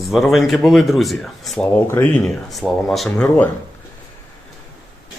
Здоровенькі були, друзі! Слава Україні! Слава нашим героям!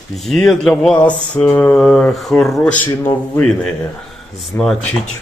Є для вас е, хороші новини. Значить,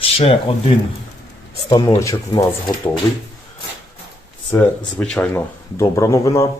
ще один станочок в нас готовий. Це, звичайно, добра новина.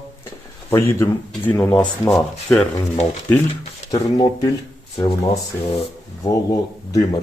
Поїдемо він у нас на Тернопіль. Тернопіль. Це у нас е, Володимир.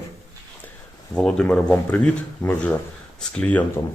Володимире, вам привіт. Ми вже з клієнтом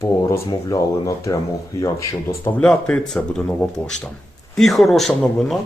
порозмовляли на тему, як що доставляти. Це буде нова пошта. І хороша новина.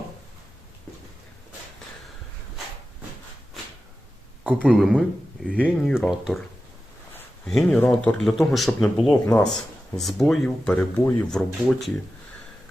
Купили ми генератор. Генератор для того, щоб не було в нас збоїв, перебоїв в роботі.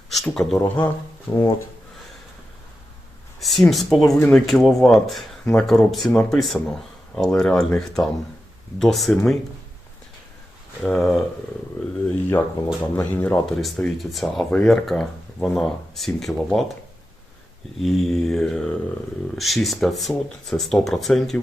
Штука дорога. От. 7,5 кВт на коробці написано, але реальних там до 7. Е, як воно там на генераторі стоїть ця АВР, вона 7 кВт. І е, 6500 це 100%.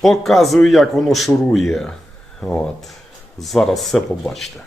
Показую, як воно шурує. От. Зараз все побачите.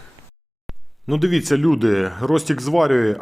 Ну, дивіться, люди, Ростік зварює,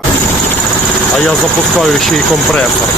а я запускаю ще й компресор.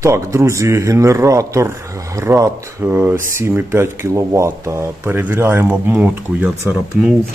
Так, друзі, генератор град е, 7,5 кВт. Перевіряємо обмотку. Я царапнув.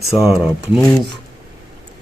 Царапнув.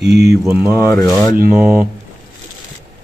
І вона реально.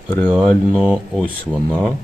Реально ось вона.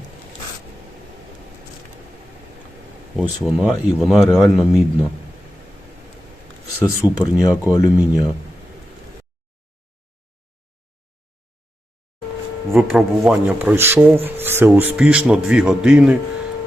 Ось вона, і вона реально мідна. Все супер, ніякого алюмінія. Випробування пройшов, все успішно, 2 години,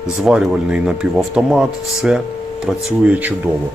зварювальний напівавтомат, все працює чудово.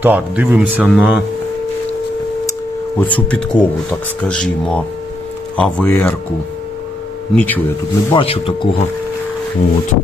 Так, дивимося на оцю підкову, так скажімо, АВР-ку. Нічого я тут не бачу такого. От.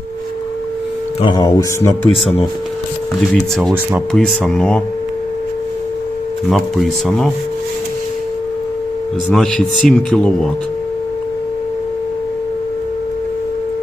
Ага, ось написано. Дивіться, ось написано. Написано. Значить 7 кВт.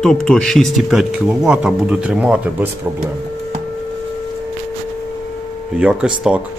Тобто 6,5 кВт буде тримати без проблем. Якось так.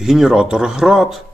Генератор град.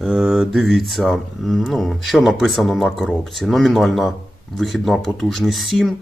Е, Дивіться, ну, що написано на коробці. Номінальна вихідна потужність 7,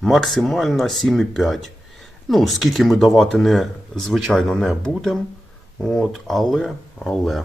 максимальна 7,5. Ну, скільки ми давати не, звичайно, не будемо. От, але, але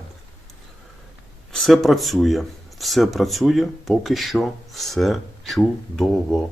все працює. Все працює, поки що все чудово.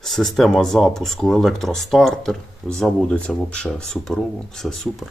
Система запуску електростартер. Заводиться взагалі суперово, все супер.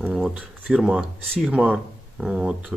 От, фірма Sigma, от, е,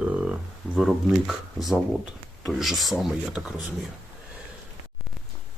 виробник завод той же самий, я так розумію.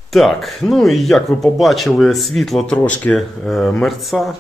Так, ну і як ви побачили, світло трошки е, мерца.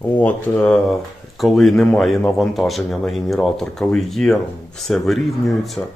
От, е, коли немає навантаження на генератор, коли є, все вирівнюється,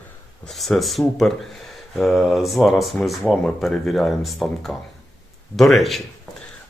все супер. Е, зараз ми з вами перевіряємо станка. До речі,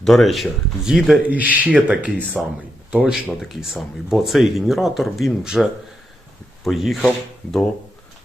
до речі, їде іще такий самий, точно такий самий, бо цей генератор він вже поїхав до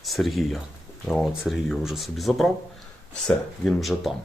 Сергія. От, Сергій вже собі забрав. Все, він вже там.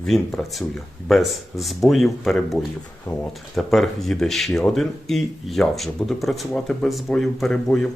Він працює без збоїв, перебоїв. От. Тепер їде ще один, і я вже буду працювати без збоїв, перебоїв.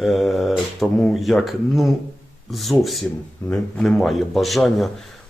Е, тому як ну, зовсім не, немає бажання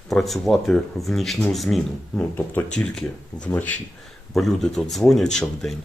працювати в нічну зміну. Ну, тобто тільки вночі. Бо люди тут дзвонять ще вдень,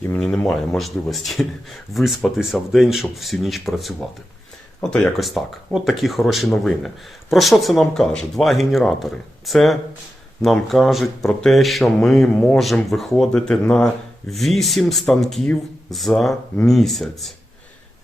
і мені немає можливості виспатися вдень, щоб всю ніч працювати. Ото якось так. От такі хороші новини. Про що це нам каже? Два генератори. Це нам кажуть про те, що ми можемо виходити на 8 станків за місяць.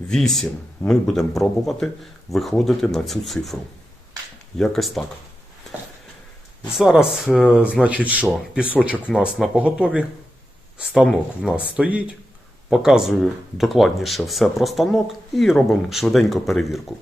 8. Ми будемо пробувати виходити на цю цифру. Якось так. Зараз, е, значить, що? Пісочок в нас на поготові, станок в нас стоїть. Показую докладніше все про станок і робимо швиденько перевірку.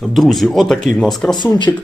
Друзі, отакий в нас красунчик.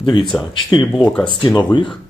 Дивіться, 4 блока стінових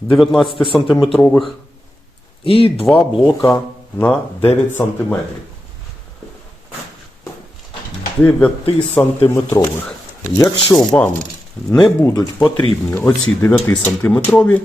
19 сантиметрових і 2 блока на 9 сантиметрів. 9 сантиметрових. Якщо вам не будуть потрібні оці 9 сантиметрові,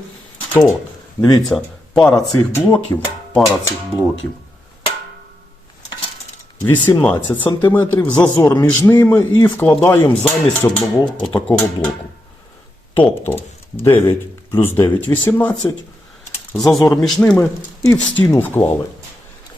то дивіться, пара цих блоків, пара цих блоків 18 см, зазор між ними і вкладаємо замість одного отакого блоку. Тобто 9 плюс 9 18, зазор між ними і в стіну вклали.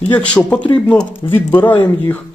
Якщо потрібно, відбираємо їх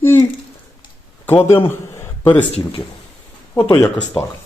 і кладемо перестінки. Ото якось так.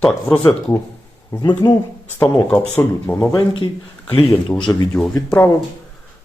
Так, в розетку вмикнув, станок абсолютно новенький. Клієнту вже відео відправив.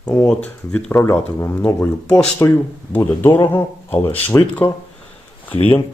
От, відправляти новою поштою. Буде дорого, але швидко. Клієнт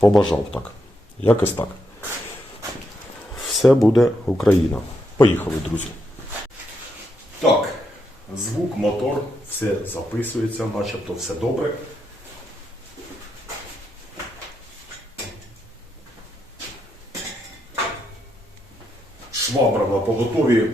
побажав так. Якось так. Все буде Україна. Поїхали, друзі. Так, звук, мотор, все записується, начебто все добре. Швабра на поготові.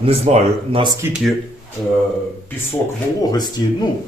Не знаю наскільки е, пісок вологості. Ну,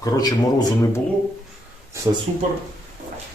коротше, морозу не було. Все супер.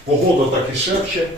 Погода так і шепче.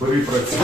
Бери працюй.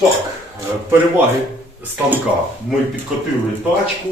Так, е, переваги станка. Ми підкотили тачку,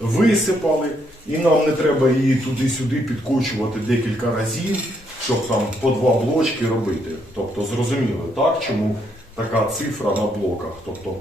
висипали, і нам не треба її туди-сюди підкочувати декілька разів, щоб там по два блочки робити. Тобто зрозуміло, так, чому така цифра на блоках. Тобто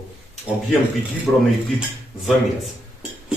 об'єм підібраний під заміс.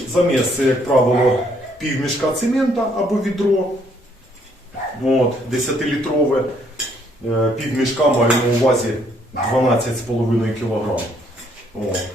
Заміс це, як правило, півмішка цемента або відро. От, 10-літрове. Е, Півмішка маємо на увазі 12,5 кг.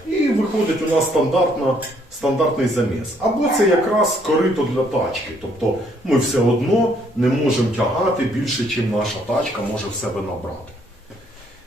І виходить у нас стандартна, стандартний заміс. Або це якраз корито для тачки. Тобто ми все одно не можемо тягати більше, ніж наша тачка може в себе набрати.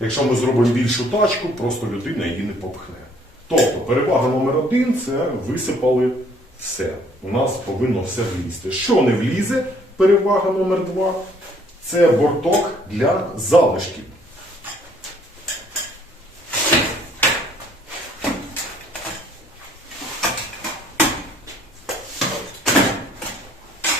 Якщо ми зробимо більшу тачку, просто людина її не попхне. Тобто перевага номер один це висипали все. У нас повинно все влізти. Що не влізе, перевага номер два це борток для залишків.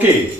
Окей.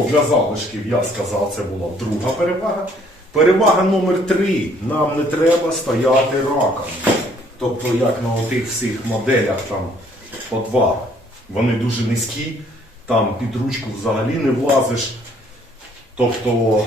Борток для залишків, я сказав, це була друга перевага. Перевага номер три. Нам не треба стояти раком. Тобто, як на отих всіх моделях там по два. Вони дуже низькі, там під ручку взагалі не влазиш. Тобто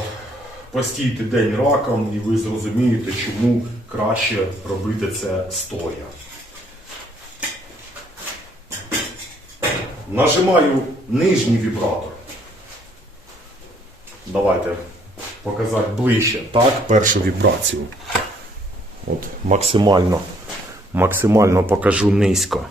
постійте день раком і ви зрозумієте, чому краще робити це стоя. Нажимаю нижній вібратор. Давайте показати ближче. Так, першу вібрацію. От, максимально, максимально покажу низько.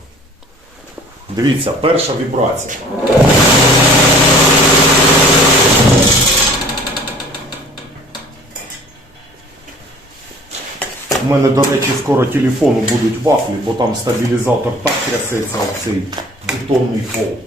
Дивіться, перша вібрація. У мене, до речі, скоро телефону будуть вафлі, бо там стабілізатор так трясеться в цей бетонний пол.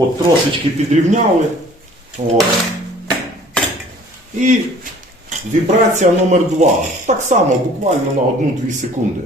От. Трошечки підрівняли. От. І вібрація номер два. Так само, буквально на 1-2 секунди.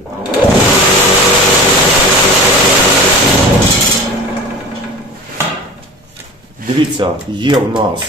Дивіться, є в нас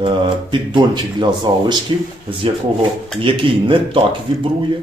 е, піддончик для залишків, з якого, який не так вібрує.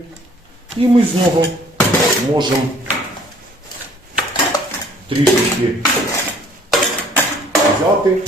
І ми з нього можемо трішечки взяти.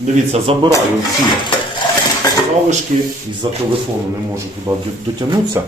Дивіться, забираю ці залишки, із-за телефону не можу туди дотягнутися.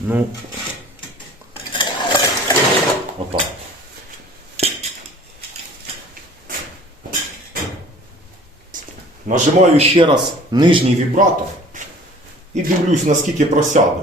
Ну, отак. Нажимаю ще раз нижній вібратор і дивлюсь, наскільки просяде.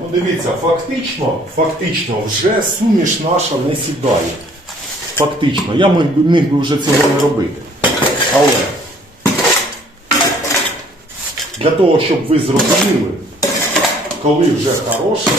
Ну, дивіться, фактично, фактично вже суміш наша не сідає. Фактично, я міг, би- вже цього не робити. Але для того, щоб ви зрозуміли, коли вже хороше,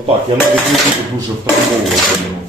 отак, я навіть не буду дуже втрамбовувати його.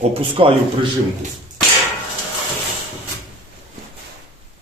Опускаю прижимку.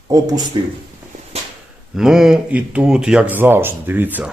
Опустив. Ну і тут, як завжди, дивіться.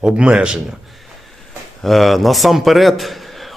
Обмеження. Е, насамперед,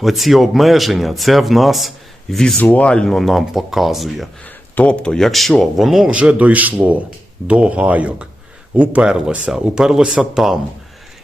оці обмеження, це в нас візуально нам показує. Тобто, якщо воно вже дійшло до гайок, уперлося, уперлося там,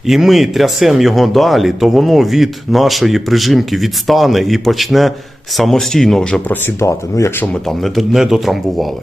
і ми трясемо його далі, то воно від нашої прижимки відстане і почне самостійно вже просідати, ну якщо ми там не, дотрамбували.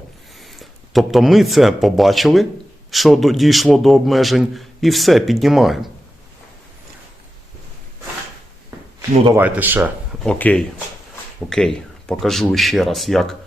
Тобто ми це побачили, що дійшло до обмежень, і все, піднімаємо. Ну, давайте ще. Окей. Окей. Покажу ще раз, як,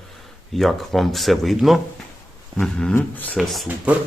як вам все видно. Угу, все супер.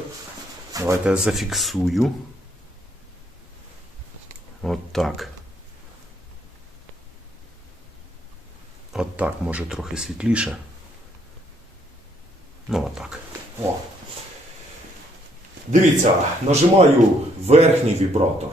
Давайте я зафіксую. От так. От так, може трохи світліше. Ну, отак. О. Дивіться, нажимаю верхній вібратор,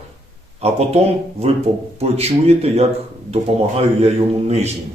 а потім ви почуєте, як допомагаю я йому нижнім.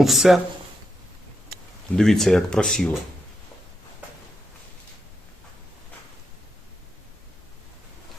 Ну все. Дивіться, як просіло.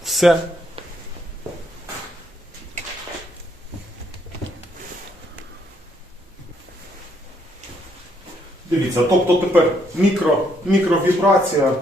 Все. Дивіться, тобто тепер мікро, мікровібрація,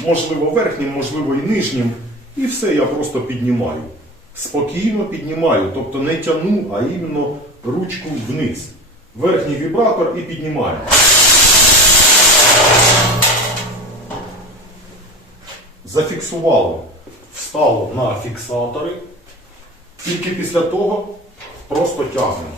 можливо, верхнім, можливо, і нижнім. І все я просто піднімаю. Спокійно піднімаю, тобто не тяну, а іменно ручку вниз. Верхній вібратор і піднімаю. Зафіксувало, встало на фіксатори. Тільки після того просто тягнемо.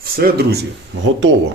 Все, друзі, готово.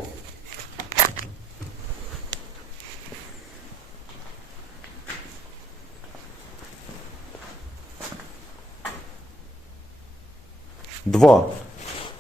Два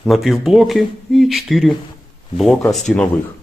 напівблоки і чотири блока стінових.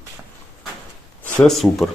Все супер.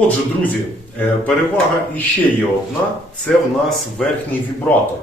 Отже, друзі, е, перевага іще є одна. Це в нас верхній вібратор,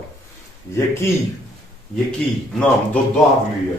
який, який нам додавлює,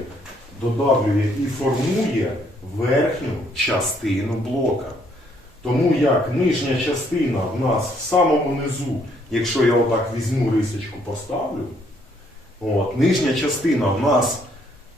додавлює і формує верхню частину блока. Тому як нижня частина в нас в самому низу, якщо я отак візьму рисочку, поставлю, от, нижня частина в нас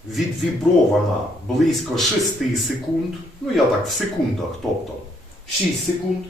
відвібрована близько 6 секунд. Ну, я так в секундах, тобто 6 секунд.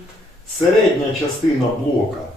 Середня частина блока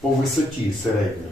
по висоті середня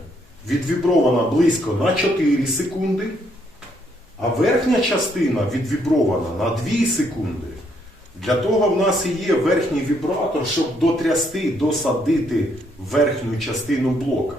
відвібрована близько на 4 секунди, а верхня частина відвібрована на 2 секунди. Для того в нас і є верхній вібратор, щоб дотрясти, досадити верхню частину блока.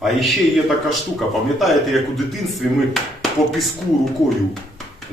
А ще є така штука, пам'ятаєте, як у дитинстві ми по піску рукою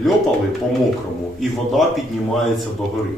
льопали по мокрому, і вода піднімається догори.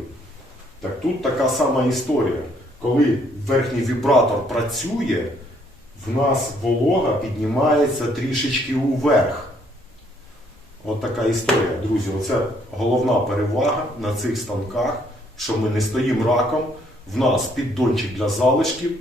Так тут така сама історія. Коли верхній вібратор працює, в нас волога піднімається трішечки уверх. От така історія, друзі. Оце головна перевага на цих станках, що ми не стоїмо раком. В нас піддончик для залишків.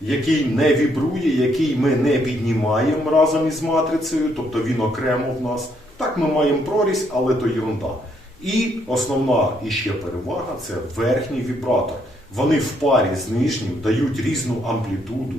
який не вібрує, який ми не піднімаємо разом із матрицею, тобто він окремо в нас. Так ми маємо прорізь, але то ерунда. І основна іще перевага це верхній вібратор. Вони в парі з нижнім дають різну амплітуду.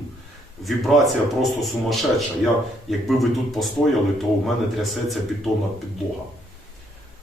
Вібрація просто сумасшедша. Я, якби ви тут постояли, то у мене трясеться бетонна підлога.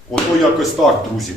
Ото якось так, друзі.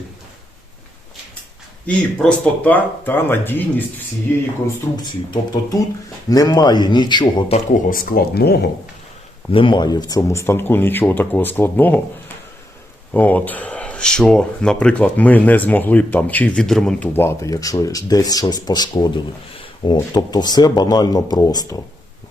І простота та надійність всієї конструкції. Тобто тут немає нічого такого складного. Немає в цьому станку нічого такого складного. От, що, наприклад, ми не змогли б там чи відремонтувати, якщо десь щось пошкодили. От, тобто все банально просто.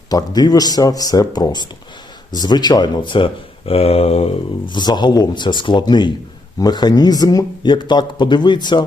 Так дивишся, все просто. Звичайно, це е, взагалом це складний механізм, як так подивитися,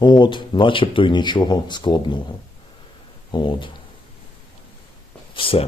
от, начебто і нічого складного. От. Все.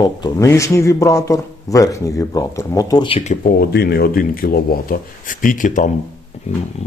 Тобто нижній вібратор, верхній вібратор, моторчики по 1,1 кВт. В піки там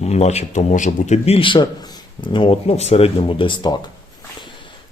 начебто може бути більше. От, ну, в середньому десь так.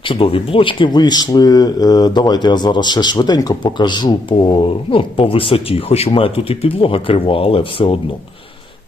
Чудові блочки вийшли. Е, Давайте я зараз ще швиденько покажу по, ну, по висоті. Хоч у мене тут і підлога крива, але все одно.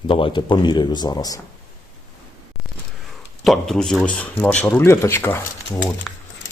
Давайте поміряю зараз. Так, друзі, ось наша рулеточка. От.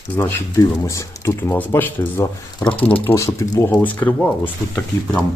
Значить, дивимось. Тут у нас, бачите, за рахунок того, що підлога ось крива, ось тут такий прям,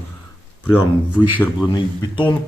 прям вищерблений бетон.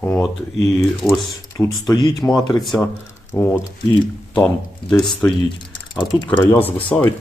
От, і ось тут стоїть матриця, от, і там десь стоїть. А тут края звисають,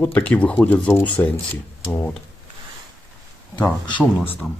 от такі виходять заусенці. От. Так, що в нас там?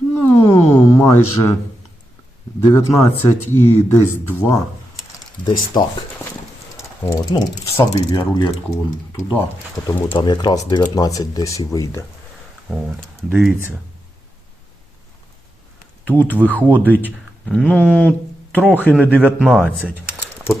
Ну, майже 19 і десь 2. Десь так. От, ну, всадив я рулетку вон туди, тому там якраз 19 десь і вийде. От, дивіться. Тут виходить, ну, трохи не 19.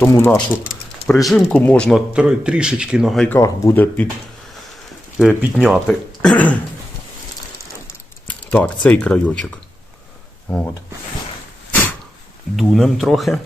Тому нашу прижимку можна тр- трішечки на гайках буде під, е, підняти. Так, цей крайочок. От. Дунем трохи.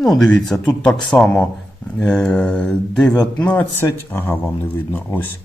Ну, дивіться, тут так само е, 19, ага, вам не видно, ось.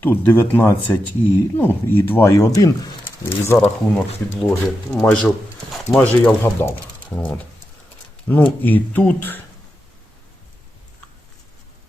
Тут 19 і, ну, і 2, і 1 за рахунок підлоги. Майже, майже я вгадав. От. Ну і тут.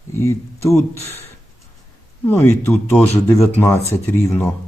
І тут. Ну і тут теж 19 рівно.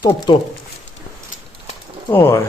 Тобто. Ой,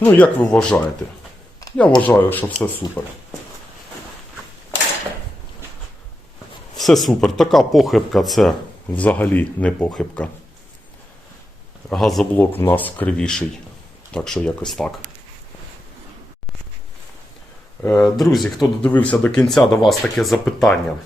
ну як ви вважаєте? Я вважаю, що все супер. Все супер. Така похибка це взагалі не похибка. Газоблок в нас кривіший. Так що якось так. Е, Друзі, хто додивився до кінця, до вас таке запитання.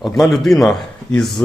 Одна людина із,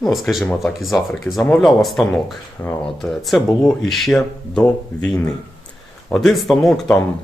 ну, скажімо так, із Африки замовляла станок. От, е, це було іще до війни. Один станок там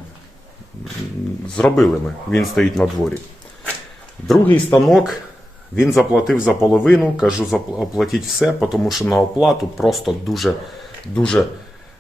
зробили ми, він стоїть на дворі. Другий станок він заплатив за половину, кажу, оплатіть все, тому що на оплату просто дуже, дуже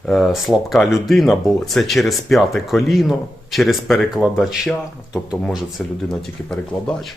е, слабка людина, бо це через п'яте коліно, через перекладача, тобто, може, це людина тільки перекладач.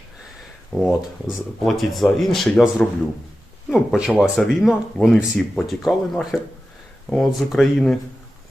От, платіть за інше, я зроблю. Ну, почалася війна, вони всі потікали нахер от, з України.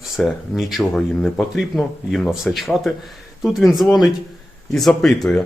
Все, нічого їм не потрібно, їм на все чхати. Тут він дзвонить і запитує: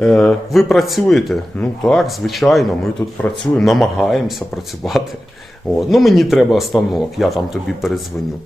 е, ви працюєте? Ну так, звичайно, ми тут працюємо, намагаємося працювати. От. Ну, мені треба станок, я там тобі перезвоню.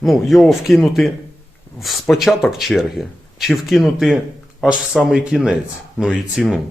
Ну, його вкинути в спочаток черги, чи вкинути аж в самий кінець, ну і ціну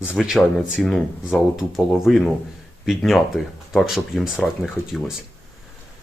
звичайно, ціну за оту половину підняти так, щоб їм срать не хотілося.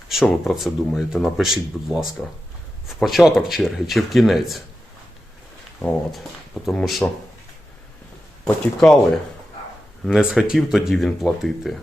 Що ви про це думаєте? Напишіть, будь ласка, в початок черги чи в кінець. От. Тому що потікали, не схотів тоді він платити.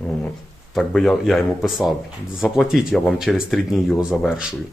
От. Так би я, я йому писав: заплатіть, я вам через три дні його завершую.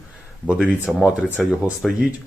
Бо дивіться, матриця його стоїть,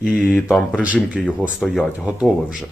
і там прижимки його стоять, готове вже.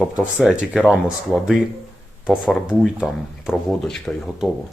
Тобто все, тільки раму склади, пофарбуй там, проводочка і готово.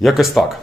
Якось так.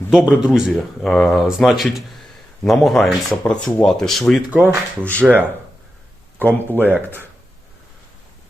Добре, друзі. Е, значить, намагаємося працювати швидко. Вже комплект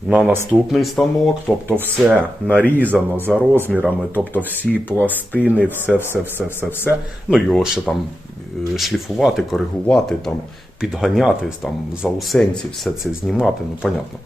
на наступний станок, тобто все нарізано за розмірами, тобто всі пластини, все, все, все, все, все. Ну його ще там е, шліфувати, коригувати, там, підганяти, там, заусенці, все це знімати, ну понятно.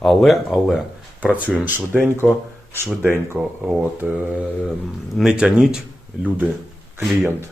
Але, але працюємо швиденько, швиденько. От, е, не тяніть, люди, клієнт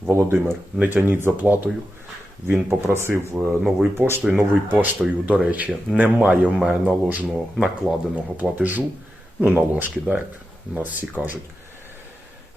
Володимир, не тяніть за платою. Він попросив е, новою поштою. Новою поштою, до речі, немає в мене наложеного накладеного платежу. Ну, наложки, да, як нас всі кажуть.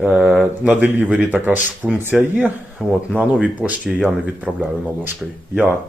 Е, На делівері така ж функція є. От, на новій пошті я не відправляю наложкою. Я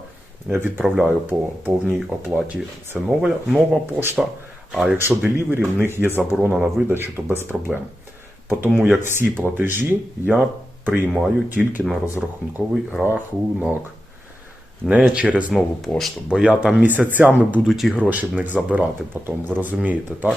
відправляю по повній оплаті. Це нова, нова пошта. А якщо делівері, в них є заборона на видачу, то без проблем. Тому як всі платежі я приймаю тільки на розрахунковий рахунок. Не через нову пошту. Бо я там місяцями буду ті гроші в них забирати потім. Ви розумієте, так?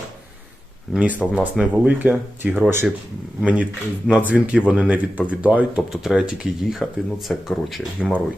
Місто в нас невелике, ті гроші мені на дзвінки вони не відповідають, тобто треба тільки їхати. Ну це коротше геморой.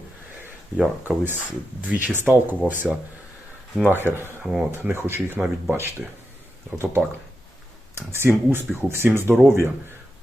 Я колись двічі сталкувався. Нахер, от, не хочу їх навіть бачити. Ото так. Всім успіху, всім здоров'я,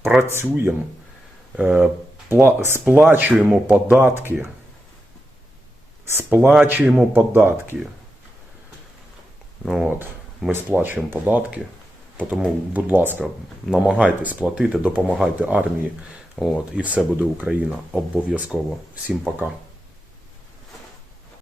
працюємо, е, пла- сплачуємо податки. Сплачуємо податки. От, ми сплачуємо податки. Тому, будь ласка, намагайтесь платити, допомагайте армії. От, і все буде Україна. Обов'язково. Всім пока.